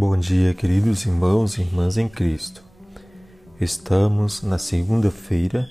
Bom dia, queridos irmãos e irmãs em Cristo. Estamos na segunda-feira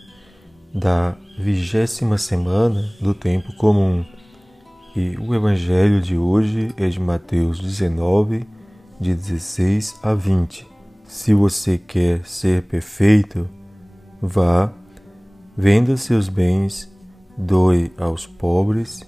da vigésima semana do tempo comum e o evangelho de hoje é de Mateus 19, de 16 a 20. Se você quer ser perfeito, vá, venda seus bens, doe aos pobres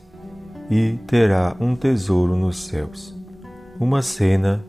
e terá um tesouro nos céus. Uma cena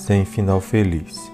sem final feliz.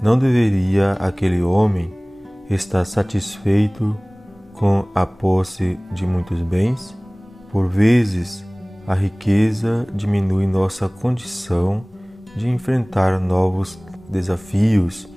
Não deveria aquele homem estar satisfeito com a posse de muitos bens? Por vezes, a riqueza diminui nossa condição de enfrentar novos desafios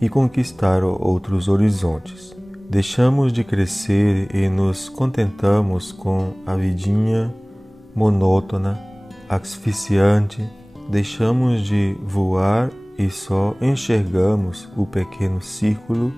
e conquistar outros horizontes. Deixamos de crescer e nos contentamos com a vidinha monótona, asfixiante deixamos de voar e só enxergamos o pequeno círculo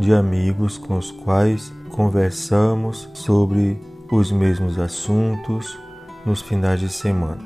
de amigos com os quais conversamos sobre os mesmos assuntos nos finais de semana.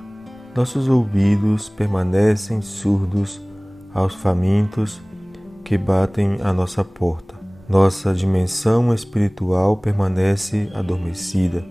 Nossos ouvidos permanecem surdos aos famintos que batem à nossa porta. Nossa dimensão espiritual permanece adormecida.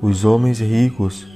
Os homens ricos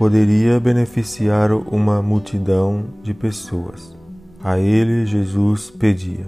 poderia beneficiar uma multidão de pessoas. A ele Jesus pedia,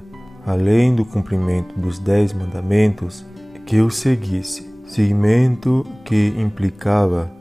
além do cumprimento dos dez mandamentos, que o seguisse, seguimento que implicava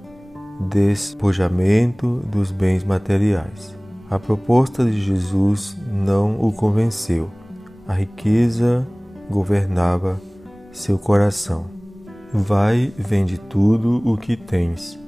despojamento dos bens materiais. A proposta de Jesus não o convenceu. A riqueza governava seu coração. Vai, vende tudo o que tens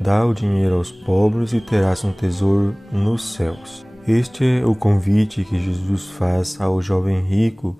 Dá o dinheiro aos pobres e terás um tesouro nos céus. Este é o convite que Jesus faz ao jovem rico.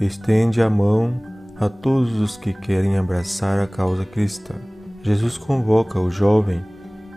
Estende a mão a todos os que querem abraçar a causa cristã. Jesus convoca o jovem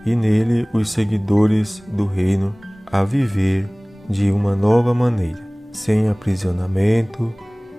e nele os seguidores do reino a viver de uma nova maneira, sem aprisionamento,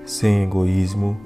sem egoísmo,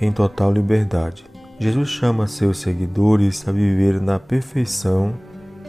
em total liberdade. Jesus chama seus seguidores a viver na perfeição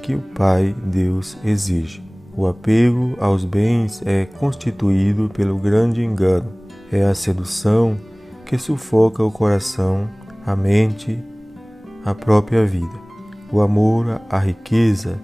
que o Pai Deus exige. O apego aos bens é constituído pelo grande engano, é a sedução que sufoca o coração, a mente, a própria vida. O amor à riqueza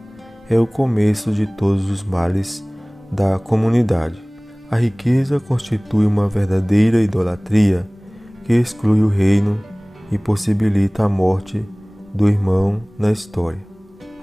é o começo de todos os males da comunidade. A riqueza constitui uma verdadeira idolatria que exclui o reino e possibilita a morte do irmão na história.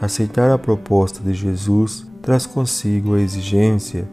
Aceitar a proposta de Jesus traz consigo a exigência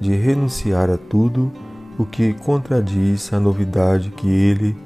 de renunciar a tudo o que contradiz a novidade que ele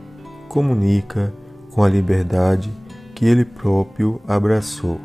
comunica com a liberdade que ele próprio abraçou,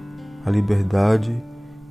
a liberdade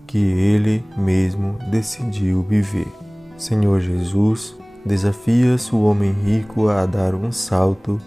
que ele mesmo decidiu viver. Senhor Jesus, desafias o homem rico a dar um salto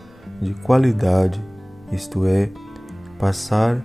de qualidade, isto é, passar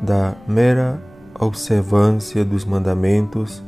da mera observância dos mandamentos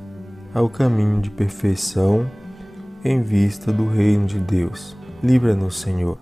ao caminho de perfeição em vista do reino de Deus. Livra-nos, Senhor,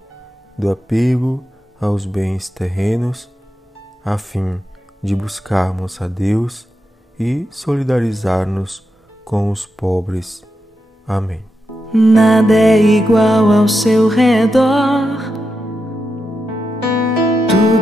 do apego aos bens terrenos, a fim de buscarmos a Deus e solidarizar-nos com os pobres. Amém. Nada é igual ao seu redor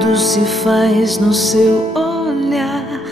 tudo se faz no seu olhar.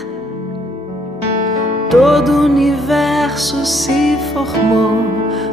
Todo o universo se formou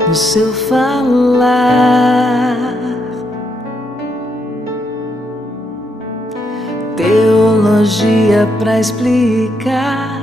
no seu falar. Teologia para explicar,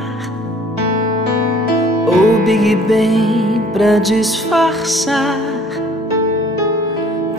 ou Big Bang para disfarçar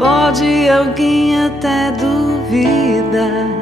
Pode alguém até duvidar.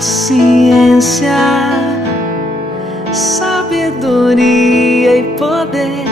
ciência, sabedoria e poder,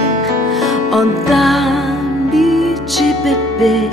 Oh, dá-me de beber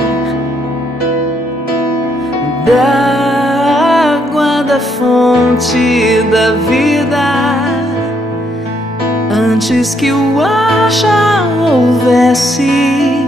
da água da fonte da vida antes que o ar já houvesse.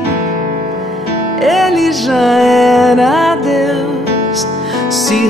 Ele já era Deus, se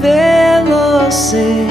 revelou ser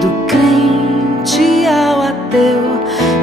do crente ao ateu.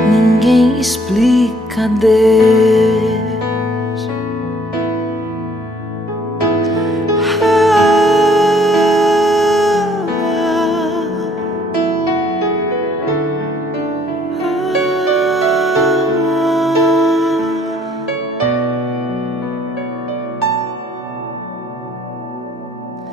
Ninguém explica Deus.